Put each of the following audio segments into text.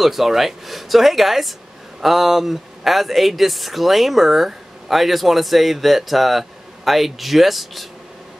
looks alright. So hey guys, um, as a disclaimer, I just want to say that uh, I just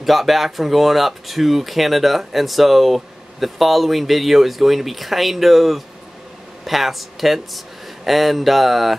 got back from going up to Canada, and so the following video is going to be kind of past tense. And uh,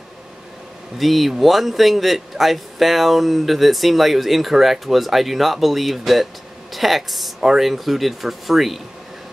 the one thing that I found that seemed like it was incorrect was I do not believe that texts are included for free.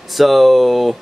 So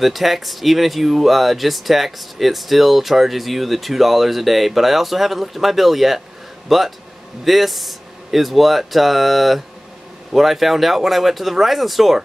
the text, even if you uh, just text, it still charges you the $2 a day. But I also haven't looked at my bill yet. But this is what uh, what I found out when I went to the Verizon store.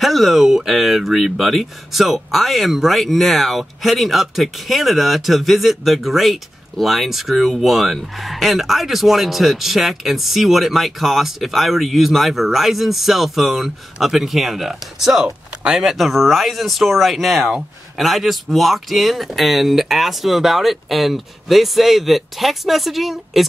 Hello everybody. So I am right now heading up to Canada to visit the great line screw 1. And I just wanted to check and see what it might cost if I were to use my Verizon cell phone up in Canada. So, I am at the Verizon store right now, and I just walked in and asked them about it, and they say that text messaging is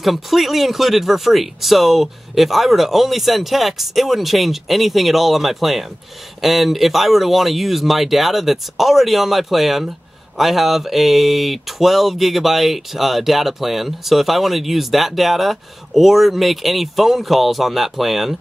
completely included for free. So if I were to only send texts, it wouldn't change anything at all on my plan. And if I were to want to use my data that's already on my plan, I have a 12 gigabyte uh, data plan. So if I wanted to use that data or make any phone calls on that plan,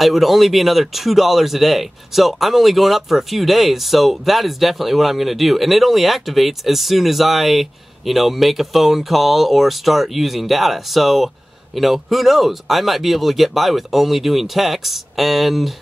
it would only be another $2 a day. So I'm only going up for a few days, so that is definitely what I'm going to do. And it only activates as soon as I, you know, make a phone call or start using data. So, you know, who knows? I might be able to get by with only doing texts and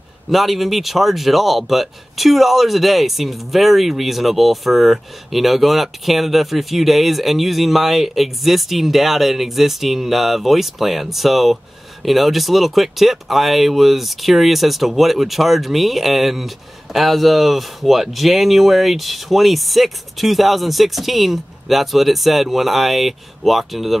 not even be charged at all. But $2 a day seems very reasonable for, you know, going up to Canada for a few days and using my existing data and existing uh, voice plan. So, you know, just a little quick tip. I was curious as to what it would charge me, and as of what, January 26th, 2016, that's what it said when I walked into the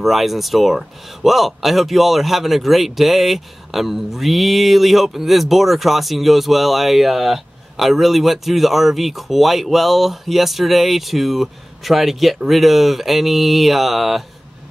Verizon store. Well, I hope you all are having a great day. I'm really hoping this border crossing goes well. I uh, I really went through the RV quite well yesterday to try to get rid of any uh,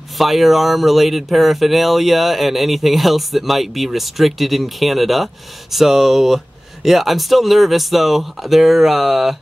firearm related paraphernalia and anything else that might be restricted in Canada. So, yeah, I'm still nervous though. They're uh,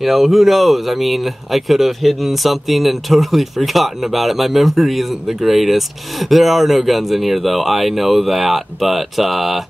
you know, who knows? I mean, I could have hidden something and totally forgotten about it. My memory isn't the greatest. There are no guns in here, though. I know that, but, uh,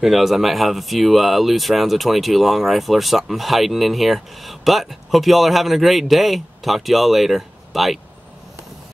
who knows? I might have a few uh, loose rounds of 22 long rifle or something hiding in here. But, hope you all are having a great day. Talk to y'all later. Bye.